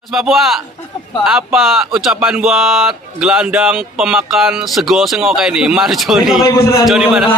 Mas Papua, apa ucapan buat gelandang pemakan sego sing oke ini? Marjoni. Joni mana?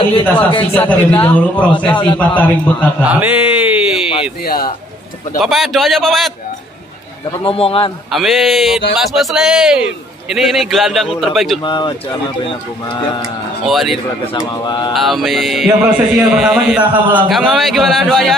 kita saksikan terlebih dahulu prosesi pataring bekaka. Amin. ya Popet, doanya Popet. dapat ngomongan. Amin. Mas Muslim. Ini ini gelandang terbaik juga. Oh, ini. Amin. Ya prosesi yang pertama kita akan melakukan. Kang Mame, gimana doanya?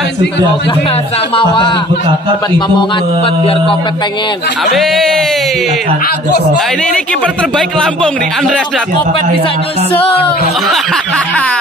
Sama wah. Cepet ngomongan cepet biar kopet pengen. Amin. Nah, ini ini kiper terbaik Lampung nih, Andreas Dat. Kopet bisa nyusul.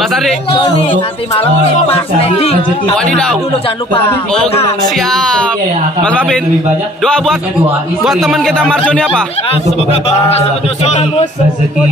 Mas Ardi. Joni nanti malam pipas ready. Wadidaw. Dulu jangan lupa. Oh, siap. Mas Babin, doa buat buat teman kita Marjoni apa? Semoga barokah rezeki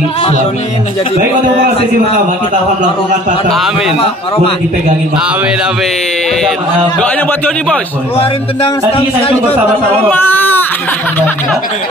menjadi Baik untuk prosesi pertama kita akan melakukan pataring. Amin. Boleh dipegangin Mas. Amin amin. Doanya buat Joni bos. Keluarin tendang bersama-sama.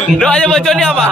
Doanya buat Joni apa?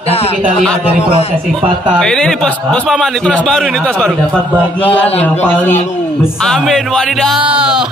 Nanti kita lihat dari prosesi patah. Eh, ini, ini, bos- bos paman, ini tas baru, ini tas baru. Dapat bagian yang paling besar. Amin wadidaw.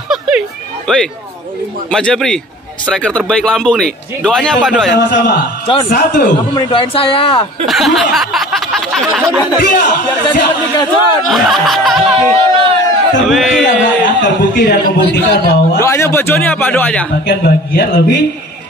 Woi, Mas Jabri, striker terbaik Lampung nih. Doanya apa doanya? Sama-sama. Satu. Kamu mending doain saya. Jadi John. Terbukti ya Pak terbukti dan membuktikan bahwa Doanya buat Joni apa doanya? bagian-bagian lebih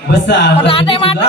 besar. Udah ada yang ya,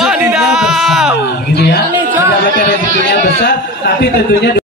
Wadidaw. besar, gitu ya. Mendapatkan rezekinya besar, tapi tentunya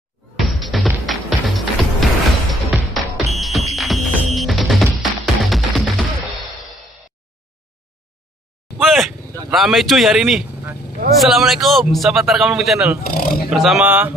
rame cuy hari ini. Assalamualaikum, sahabat Tarkam Channel. Bersama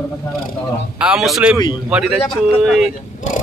A Muslim. Wadidah cuy.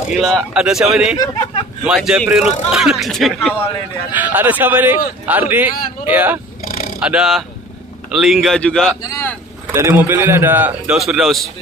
Gila, ada siapa ini? Mas Jepri Luk. ada siapa ini? Ardi, ya. Ada Lingga juga. Dari mobil ini ada Daus Firdaus.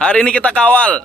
Hari ini kita kawal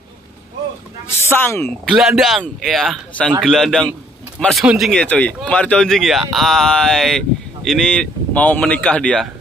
sang gelandang ya sang gelandang Marconjing ya coy Marconjing ya ay ini mau menikah dia.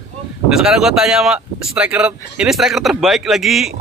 Nah sekarang gue tanya sama striker ini striker terbaik lagi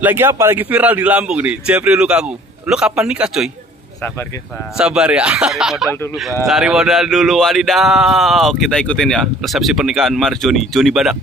lagi apa? Lagi viral di Lampung nih Jeffrey Lukaku. Lu kapan nikah coy? Sabar ke Pak. sabar ya. Cari modal dulu Pak. cari modal dulu wadidaw. Kita ikutin ya resepsi pernikahan Marjoni Joni Badak.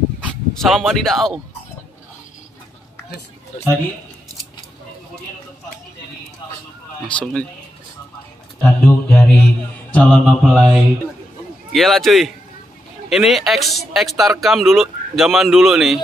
Salam wadidaw. Tadi. Langsung aja. Kandung dari calon mempelai. Gila cuy. Ini ex ex Tarkam dulu zaman dulu nih.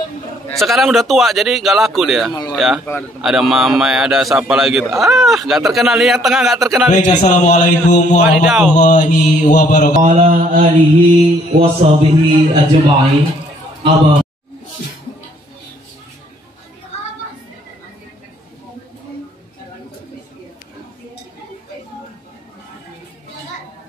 Sekarang udah tua jadi nggak laku dia. Ya. Ada Mama, ada siapa lagi tuh. Ah, nggak terkenal nih yang tengah nggak terkenal. nih, Baik. Assalamualaikum warahmatullahi wabarakatuh. Ala alihi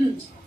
嗯。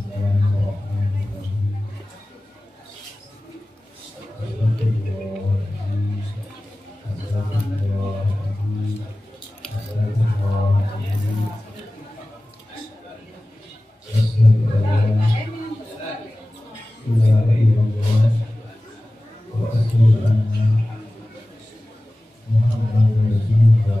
Amma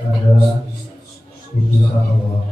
adalah putusan Allah.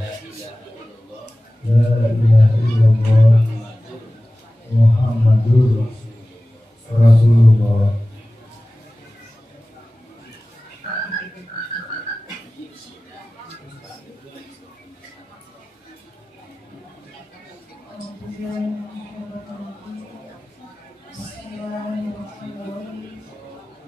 Muhammadur.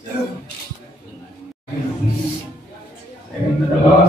Saya berdoa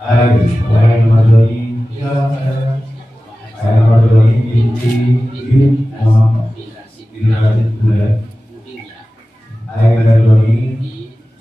air air madoni ya air madoni binti bin nama dinasih bulan air madoni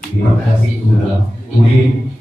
dinasih bulan udin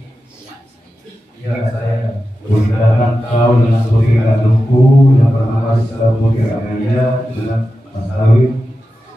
ya saya Berikanlah kau dengan seperti kandungku yang bernama Selamu Kiramaya dengan Mas Awit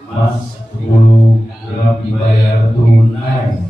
Mas Bulu dengan dibayar tunai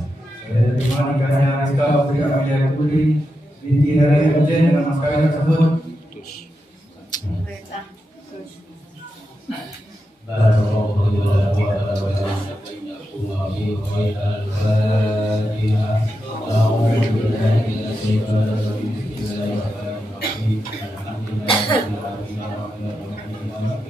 Saya terima nikahnya kau Kiramaya Kuli dari Aceh dengan mas kawin tersebut. Barakallahu lana wa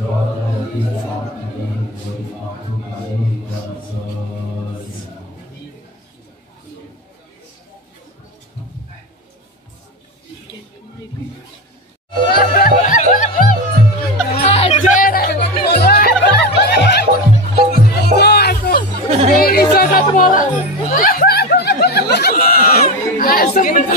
Lord, I believe in you, I believe in you, I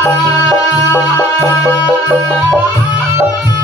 Oh,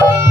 oh,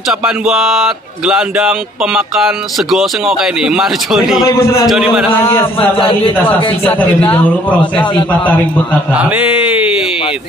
ucapan buat gelandang pemakan sego sing oke ini. Marjoni Joni. Mana? Lagi kita saksikan terlebih dahulu prosesi pataring bekaka. Amin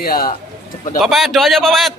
Popet doanya Popet.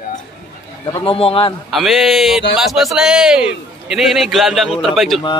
Dapat ngomongan. Amin Mas Muslim ini ini gelandang terbaik juga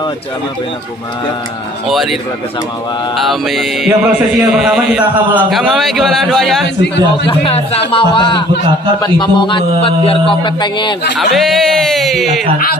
Oh, ini Amin Ya prosesi yang pertama kita akan melakukan. Kang Mame, gimana doanya? Sudah. Sama wah. Dapat ngomongan cepet biar kopet pengen. Amin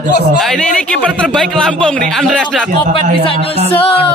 Nah ini ini kiper terbaik Lampung nih Andreas Dat Kopet bisa nyusul.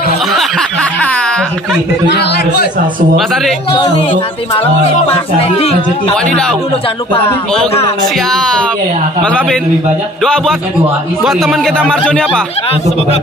Mas Ardi. Nanti malam timpas Teddy. Wadidaw. Dulu jangan lupa. Oh siap Mas Babin Doa buat buat teman kita Marjoni apa? Semoga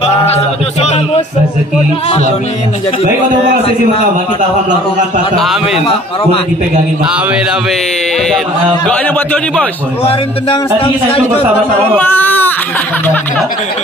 rezeki Amin. Baik untuk prosesi pertama kita akan melakukan pataring Amin. Boleh dipegangin Mas. Amin amin Doanya buat Joni bos Keluarin tendang itu bersama-sama.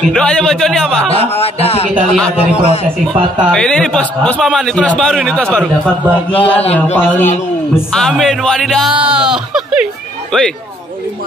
Doanya buat Joni apa? Nanti kita lihat dari prosesi patah. Ini, ini, bos- bos paman, ini tunas baru, ini tunas baru. Dapat bagian yang paling besar. Amin wadidaw Woi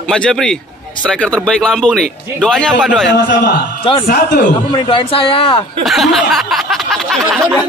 Mas Jabri Striker terbaik Lampung nih Doanya apa doanya? Sama-sama. Satu. Kamu mending doain saya.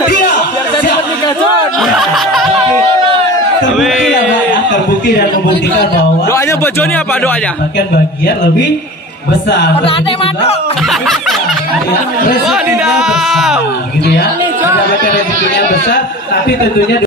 Tiga. Siap. John. Terbukti ya Pak ya, terbukti dan membuktikan bahwa Doanya buat Joni apa doanya? bagian-bagian lebih besar. Ada Begitu adek juga, ya, rezekinya Wadidaw. besar, gitu ya. Mendapatkan rezekinya besar, tapi tentunya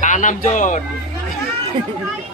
Tanam John.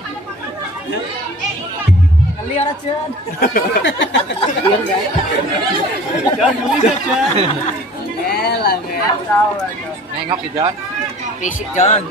Nengok ya John. Fisik John.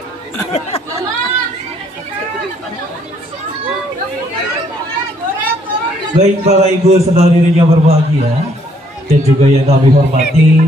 Baik Bapak Ibu saudari yang berbahagia dan juga yang kami hormati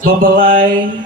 mempelai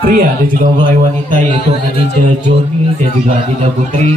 pria dan juga mempelai wanita yaitu Adinda Joni dan juga Adinda Putri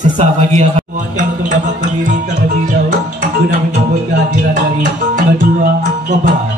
sesaat lagi akan untuk dapat berdiri terlebih dahulu guna menyambut kehadiran dari kedua mempelai.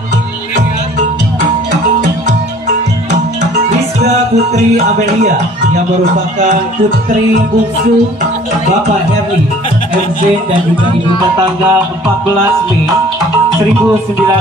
Rizka Putri Amelia yang merupakan putri bungsu Bapak Herli MZ dan juga ibu tanggal 14 Mei 1999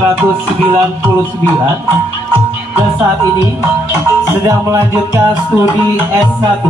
dan saat ini sedang melanjutkan studi S1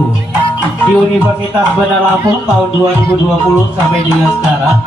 di Universitas Bandar Lampung tahun 2020 sampai dengan sekarang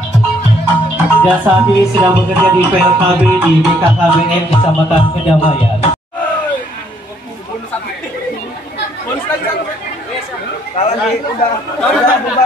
dan saat ini sedang bekerja di PLKB di BKKBN Kecamatan Kedamaian.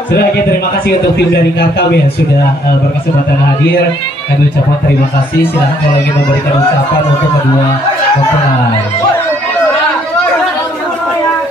Lagi terima kasih untuk tim dari Karkaw yang sudah eh, berkesempatan hadir. Kami ucapkan terima kasih. Silahkan kalau ingin memberikan ucapan untuk kedua mempelai.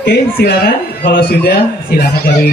Oke, silakan. Kalau sudah, silakan kami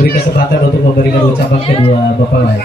beri kesempatan untuk memberikan ucapan kedua mempelai.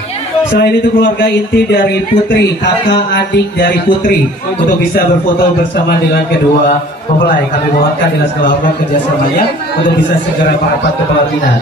Selain itu keluarga inti dari Putri, kakak adik dari Putri untuk bisa berfoto bersama dengan kedua mempelai. Kami mohonkan dengan segala hormat kerjasamanya untuk bisa segera merapat ke pelaminan.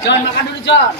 John makan dulu John.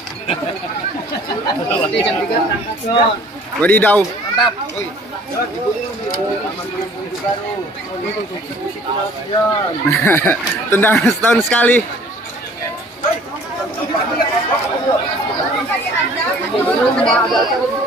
Jam tiga berangkat John. Wadidaw. Mantap. Tendang setahun sekali.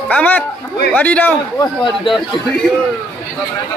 Kamat. Wadidaw.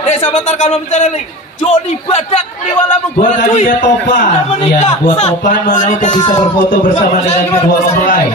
Eh sahabat kalau bicara nih Joni Badak Liwa Lampung Buat Adinda Topan, ya, buat Topan mana untuk bisa berfoto bersama dengan kedua mempelai.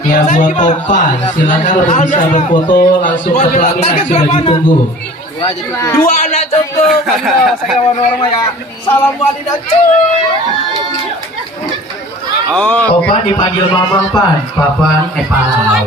Ya, buat Topan, silakan untuk bisa berfoto langsung ke pelaminan. Sudah ditunggu. Dua anak cukup. Aduh, Saya kawan orang ya Salam wadidah cuy. Oh. Topan dipanggil Mamang Pan, Papan, eh Pan,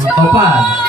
Topan.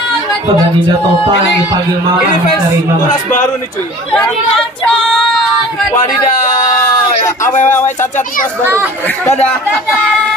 Adinda Topan dipanggil Mamang Ini fans tunas baru nih cuy Wadidaw. Wadidaw ya awewe awewe cacat kelas baru. Dadah. Dadah.